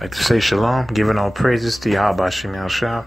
Like to say shalom, giving all praises to Yahweh Shem Shah.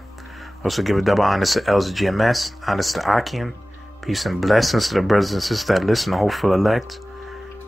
Also give a double honor to Els GMS, to Akim, peace and blessings to the brothers and sisters that listen, the hopeful elect.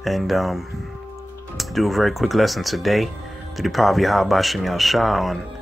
And um, do a very quick lesson today through the power of Yahweh Shem Shah on,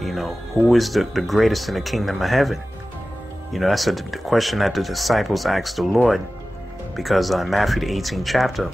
you know, who is the, the greatest in the kingdom of heaven? You know, that's a, the question that the disciples asked the Lord because uh, Matthew the 18th chapter,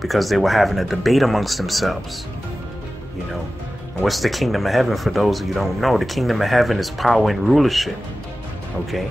because they were having a debate amongst themselves. You know, and what's the kingdom of heaven for those of you don't know? The kingdom of heaven is power and rulership. Okay?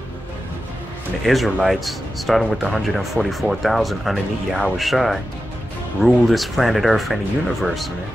And the Israelites, starting with the 144,000 underneath Yahawashi, rule this planet Earth and the universe, man.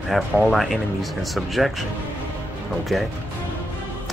And have all our enemies in subjection. Okay?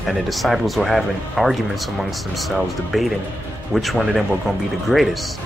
And the disciples were having arguments amongst themselves, debating which one of them were going to be the greatest.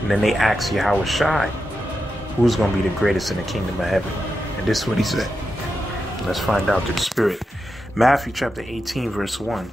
And then they asked Yahawashi, who's going to be the greatest in the kingdom of heaven? And this is what he said. Let's find out through the Spirit. Matthew chapter 18, verse 1.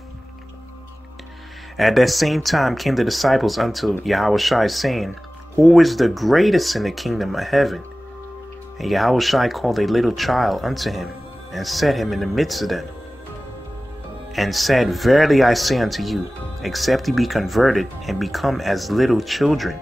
At that same time came the disciples unto Yahawashi, saying, Who is the greatest in the kingdom of heaven? And Yahawashi called a little child unto him, and set him in the midst of them, and said, Verily I say unto you, except ye be converted and become as little children,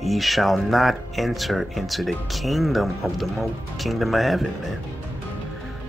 ye shall not enter into the kingdom of the mo- kingdom of heaven, man.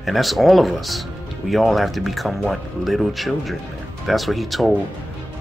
And that's all of us. We all have to become what? Little children, man. That's what he told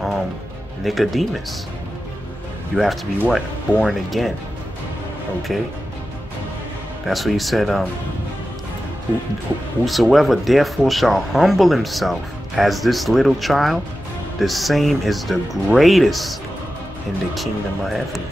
um, Nicodemus. You have to be what? Born again. Okay? That's what he said, um, whosoever therefore shall humble himself as this little child, the same is the greatest in the kingdom of heaven.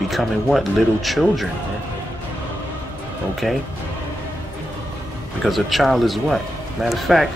Becoming what? Little children. Okay? Because a child is what? Matter of fact,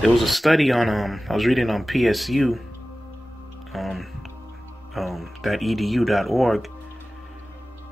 there was a study on um I was reading on PSU um um .edu.org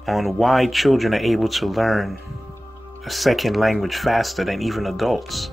on why children are able to learn a second language faster than even adults.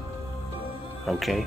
Okay?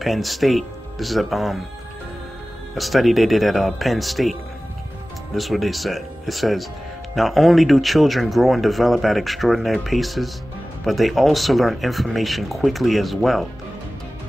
Penn State. This is a um a study they did at uh, Penn State. This is what they said. It says, not only do children grow and develop at extraordinary paces, but they also learn information quickly as well.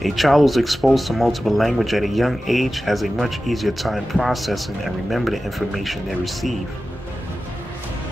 A child who's exposed to multiple language at a young age has a much easier time processing and remember the information they receive.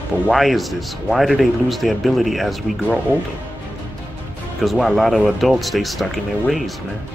But why is this? Why do they lose their ability as we grow older? Because why a lot of adults stay stuck in their ways, man.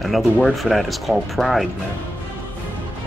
Another word for that is called pride, man.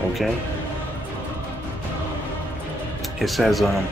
Okay? It says, um,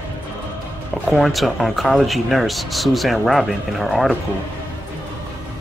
according to oncology nurse Suzanne Robin in her article,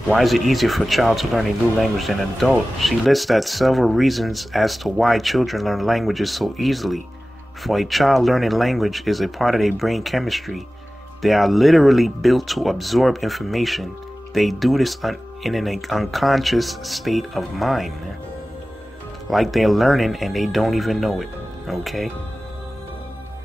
Why is it easier for a child to learn a new language than an adult? She lists that several reasons as to why children learn languages so easily. For a child, learning language is a part of their brain chemistry. They are literally built to absorb information. They do this un- in an unconscious state of mind, like they're learning and they don't even know it. Okay.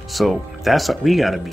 So that's what we gotta be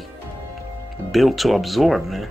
built to absorb, man,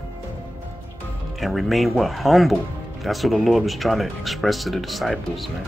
and remain what humble. That's what the Lord was trying to express to the disciples, man.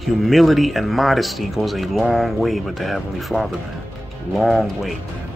Humility and modesty goes a long way with the Heavenly Father, man. Long way, man.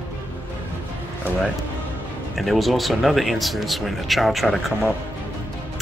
All right. And there was also another instance when a child tried to come up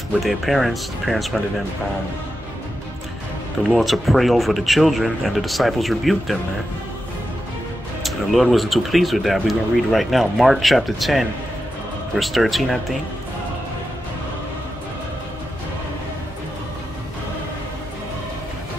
with their parents. The parents wanted them, um, the Lord to pray over the children, and the disciples rebuked them, man. The Lord wasn't too pleased with that. We're going to read right now. Mark chapter 10, verse 13, I think.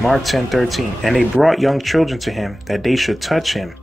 Mark 10 13. And they brought young children to him that they should touch him,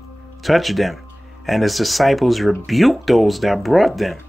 touch them. And his disciples rebuked those that brought them.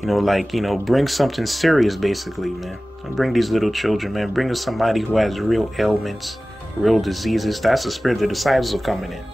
You know, like, you know, bring something serious, basically, man. Don't bring these little children, man. Bring us somebody who has real ailments, real diseases. That's the spirit the disciples are coming in.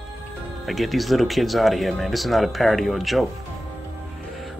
Like, get these little kids out of here, man. This is not a parody or a joke.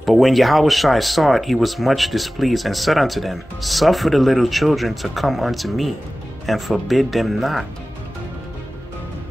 But when Yahawashi saw it, he was much displeased and said unto them, Suffer the little children to come unto me, and forbid them not.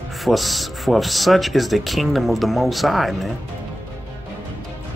For, for of such is the kingdom of the Most High, man.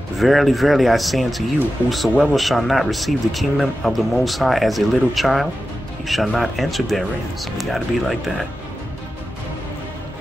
Verily, verily, I say unto you, whosoever shall not receive the kingdom of the Most High as a little child, he shall not enter therein. So we got to be like that.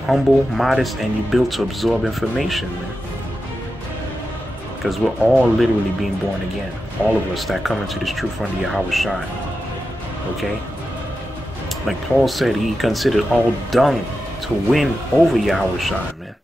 Humble, modest, and you built to absorb information, man. Because we're all literally being born again. All of us that come into this truth under Yahawashi. Okay? Like Paul said, he considered all dung to win over Yahawashi, man.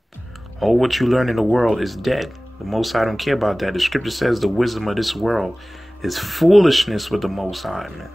All what you learn in the world is dead. The Most High don't care about that. The scripture says the wisdom of this world is foolishness with the Most High, man.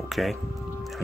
Okay?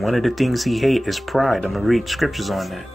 One of the things he hate is pride. I'm to read scriptures on that.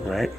Right?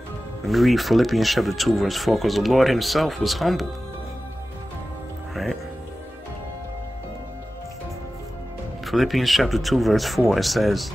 Let me read Philippians chapter 2, verse 4, because the Lord himself was humble. Right? Philippians chapter 2, verse 4, it says,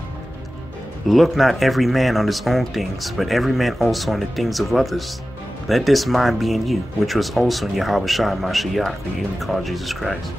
Look not every man on his own things, but every man also on the things of others. Let this mind be in you, which was also in Yahawashi Mashiach, the called Jesus Christ,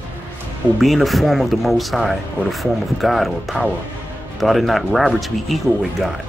who being the form of the Most High, or the form of God or power, thought it not robbery to be equal with God,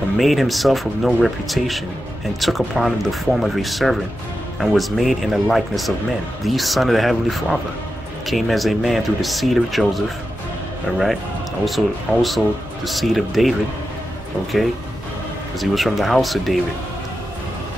but made himself of no reputation, and took upon him the form of a servant, and was made in the likeness of men. The Son of the Heavenly Father came as a man through the seed of Joseph, all right? Also also the seed of david okay? Because he was from the house of david.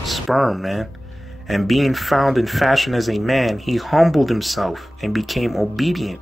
Sperm man and being found in fashion as a man he humbled himself and became obedient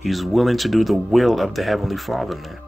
he was willing to do the will of the heavenly father man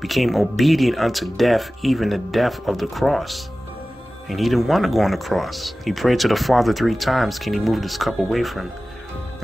became obedient unto death even the death of the cross and he didn't want to go on the cross he prayed to the father three times can he move this cup away from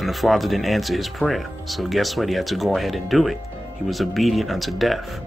and the father didn't answer his prayer. So guess what? He had to go ahead and do it. He was obedient unto death.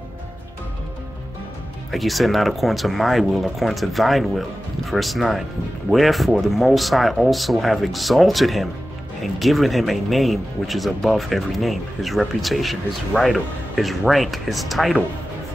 Like he said, not according to my will, according to thine will. Verse 9. Wherefore the Most High also have exalted him and given him a name which is above every name. His reputation, his title, his rank, his title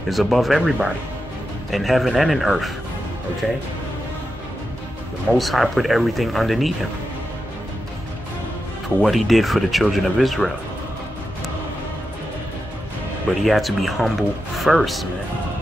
is above everybody in heaven and in earth. Okay? The Most High put everything underneath him for what he did for the children of Israel. But he had to be humble first, man.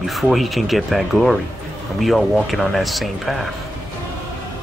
Before he can get that glory. And we are walking on that same path.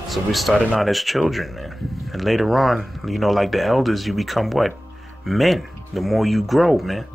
So we're starting out as children, man. And later on, you know, like the elders, you become what? Men. The more you grow, man.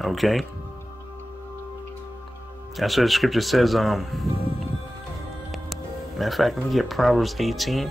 Okay? That's what the scripture says, um, Matter of fact, let me get Proverbs 18.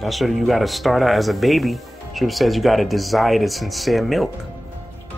That's what you got to start out as a baby. Scripture says you got to desire the sincere milk.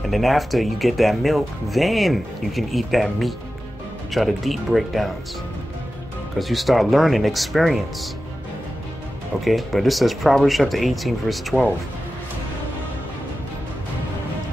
And then after you get that milk, then you can eat that meat. Try the deep breakdowns. Because you start learning experience. Okay? But this says Proverbs chapter 18, verse 12.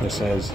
It says,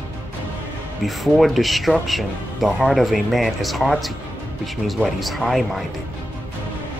Before destruction, the heart of a man is haughty which means what? He's high minded.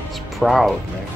He's proud, man.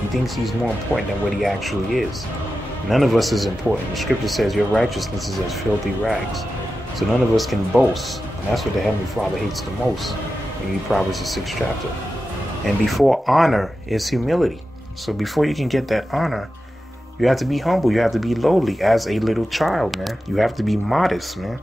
He thinks he's more important than what he actually is. None of us is important. The scripture says your righteousness is as filthy rags. So none of us can boast. And that's what the Heavenly Father hates the most when you Proverbs the sixth chapter. And before honor is humility. So before you can get that honor, you have to be humble. You have to be lowly as a little child, man. You have to be modest, man.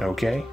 Okay?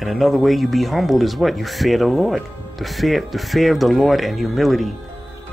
And another way you be humbled is what? You fear the Lord. The fear the fear of the Lord and humility,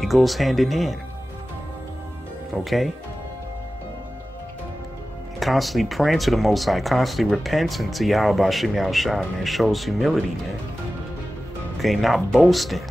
it goes hand in hand. Okay? Constantly praying to the Most High, constantly repenting to Yahweh Bashim Shah, man, shows humility, man. Okay, not boasting.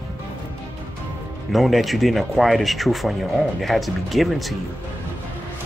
Knowing that you didn't acquire this truth on your own. It had to be given to you.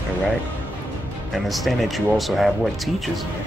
Alright? Understand that you also have what teachers, man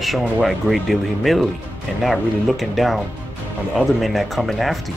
and showing what a great deal of humility and not really looking down on the other men that coming after you.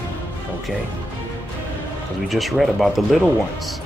Okay? Because we just read about the little ones.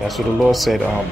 That's what the Lord said. Um,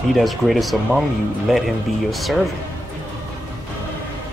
he that's greatest among you, let him be your servant.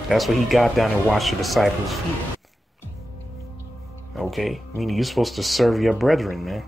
That's what he got down and washed the disciples' feet. Okay? Meaning you're supposed to serve your brethren, man.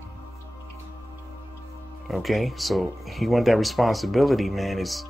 Okay? So he want that responsibility, man, is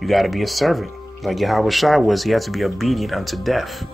you gotta be a servant. Like Yahawashi was, he had to be obedient unto death.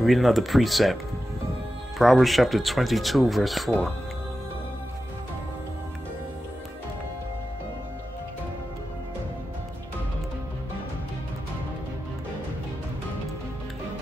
Read another precept. Proverbs chapter 22, verse 4.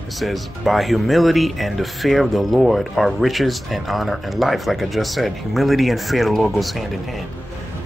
It says, By humility and the fear of the Lord are riches and honor and life. Like I just said, humility and fear of the Lord goes hand in hand.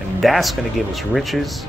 And that's going to give us riches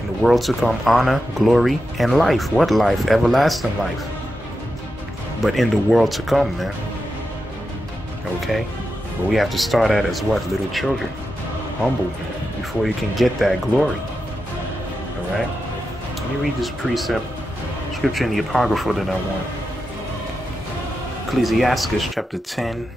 In the world to come, honor, glory, and life. What life? Everlasting life. But in the world to come, man. Okay? But we have to start out as what? Little children. Humble, man. Before you can get that glory. Alright? Let me read this precept, scripture in the Apocrypha that I want. Ecclesiastes chapter 10,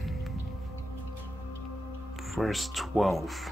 verse 12.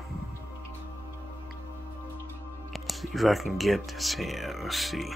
Let's see if I can get this here. Let's see.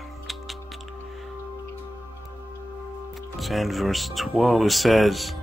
10 verse 12 it says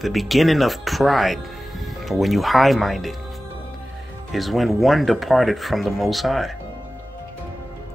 the beginning of pride or when you high minded is when one departed from the most high.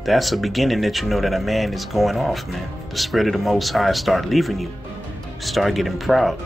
That's a beginning that you know that a man is going off man. The spirit of the most high start leaving you. Start getting proud.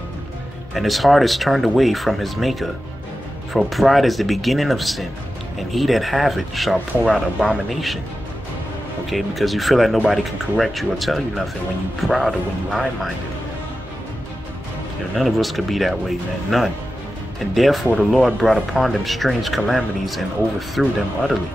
And his heart is turned away from his maker. For pride is the beginning of sin and he that have it shall pour out abomination okay? Because you feel like nobody can correct you or tell you nothing when you're proud or when you're high-minded. You know, none of us could be that way, man. None. And therefore the Lord brought upon them strange calamities and overthrew them utterly.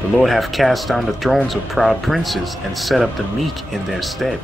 The Lord hath cast down the thrones of proud princes and set up the meek in their stead.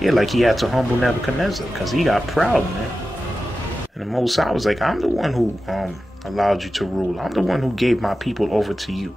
Yeah, like he had to humble Nebuchadnezzar because he got proud, man. And the Most High was like, I'm the one who um, allowed you to rule. I'm the one who gave my people over to you.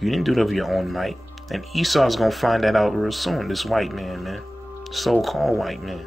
You didn't do it of your own might. And Esau's gonna find that out real soon. This white man, man. So-called white man.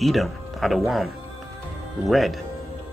Edom, Adawam. Red.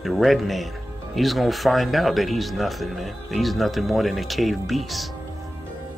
The red man. He's gonna find out that he's nothing, man. He's nothing more than a cave beast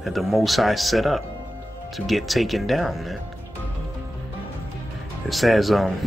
that the Most High set up to get taken down, man. It says, um,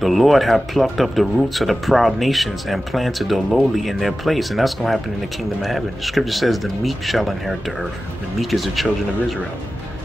the Lord have plucked up the roots of the proud nations and planted the lowly in their place. And that's going to happen in the kingdom of heaven. The scripture says the meek shall inherit the earth. The meek is the children of Israel.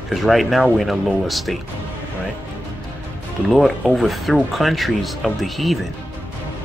Because right now we're in a lower state, right? The Lord overthrew countries of the heathen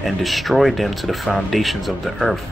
and destroyed them to the foundations of the earth.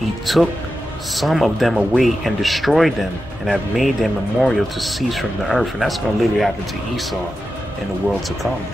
He took some of them away and destroyed them and have made them memorial to cease from the earth. And that's going to literally happen to Esau in the world to come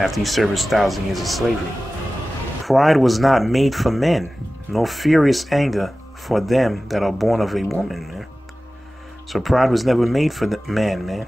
after he served his thousand years of slavery. Pride was not made for men, nor furious anger for them that are born of a woman, man. So pride was never made for the man, man.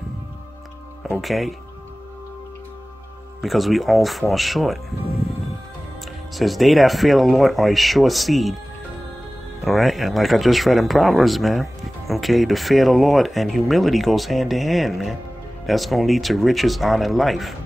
Okay? Because we all fall short. It says, They that fear the Lord are a sure seed. Alright? And like I just read in Proverbs, man. Okay, the fear of the Lord and humility goes hand in hand, man. That's to lead to riches, honor, and life.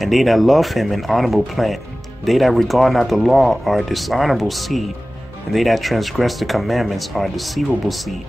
And they that love him an honorable plant. They that regard not the law are a dishonorable seed, and they that transgress the commandments are a deceivable seed,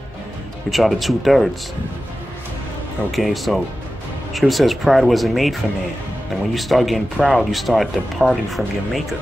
which are the two thirds. Okay, so scripture says pride wasn't made for man. And when you start getting proud, you start departing from your maker.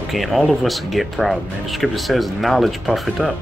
Okay, and all of us can get proud, man. The scripture says knowledge puffeth up.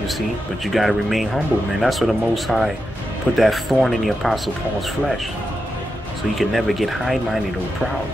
You see, but you got to remain humble, man. That's what the Most High put that thorn in the Apostle Paul's flesh. So you can never get high minded or proud.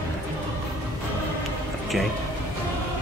Okay?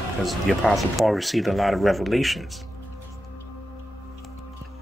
Because the Apostle Paul received a lot of revelations.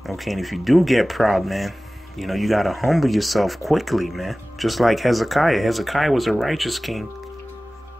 Okay, and if you do get proud, man, you know, you got to humble yourself quickly, man. Just like Hezekiah. Hezekiah was a righteous king.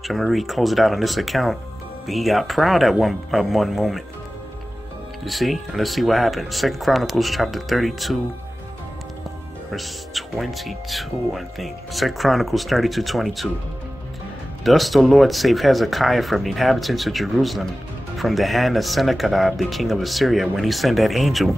So I'm going to read, close it out on this account. He got proud at one, at one moment. You see? And let's see what happened. Second Chronicles chapter 32 verse 22, I think. Second Chronicles 32 22. Thus the Lord saved Hezekiah from the inhabitants of Jerusalem from the hand of Sennacherib, the king of Assyria, when he sent that angel.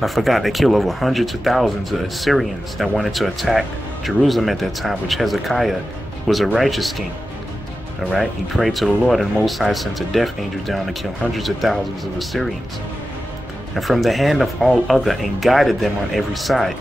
I forgot they killed over hundreds of thousands of Assyrians that wanted to attack Jerusalem at that time, which Hezekiah was a righteous king. All right, he prayed to the Lord, and Most High sent a death angel down to kill hundreds of thousands of Assyrians, and from the hand of all other, and guided them on every side.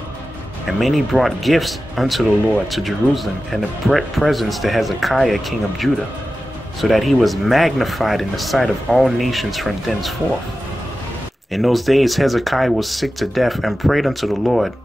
And many brought gifts unto the Lord to Jerusalem, and the presents to Hezekiah king of Judah, so that he was magnified in the sight of all nations from thenceforth. In those days Hezekiah was sick to death, and prayed unto the Lord,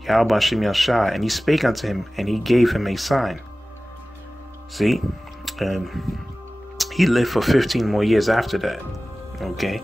Yahweh Shah, and he spake unto him, and he gave him a sign. See? And he lived for 15 more years after that. Okay?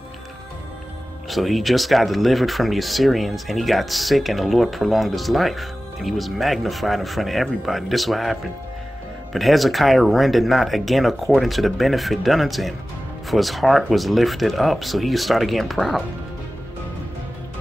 So he just got delivered from the Assyrians and he got sick, and the Lord prolonged his life. And he was magnified in front of everybody. This is what happened. But Hezekiah rendered not again according to the benefit done unto him, For his heart was lifted up, so he started getting proud.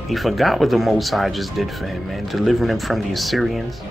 He forgot what the Most High just did for him, man, delivering him from the Assyrians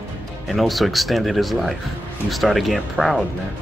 and also extended his life. He started getting proud, man.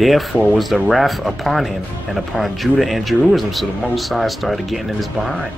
Therefore was the wrath upon him and upon Judah and Jerusalem. So the Most High started getting in his behind,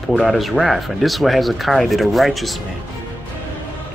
pulled out his wrath. And this is what Hezekiah did, a righteous man.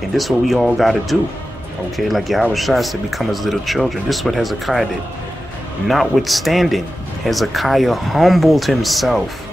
And this is what we all got to do. Okay, like Yahweh Shah said, become as little children. This is what Hezekiah did. Notwithstanding, Hezekiah humbled himself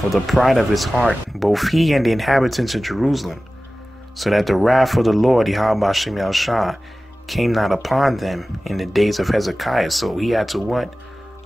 for the pride of his heart, both he and the inhabitants of Jerusalem, so that the wrath of the Lord, Yahweh Shah, came not upon them in the days of Hezekiah. So he had to what?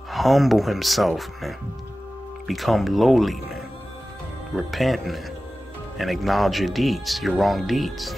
Humble himself, man. Become lowly, man. Repent, man. And acknowledge your deeds, your wrong deeds.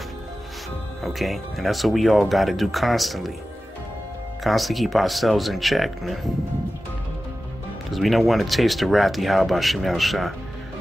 Okay? And that's what we all got to do constantly. Constantly keep ourselves in check, man. Because we don't want to taste the wrath of Yahweh Shemel Shah.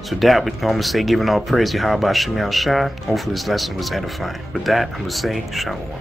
So that, I'm going to say, giving all praise to Yahweh Shemel Shah. Hopefully this lesson was edifying. With that, I'm going to say, Shalom.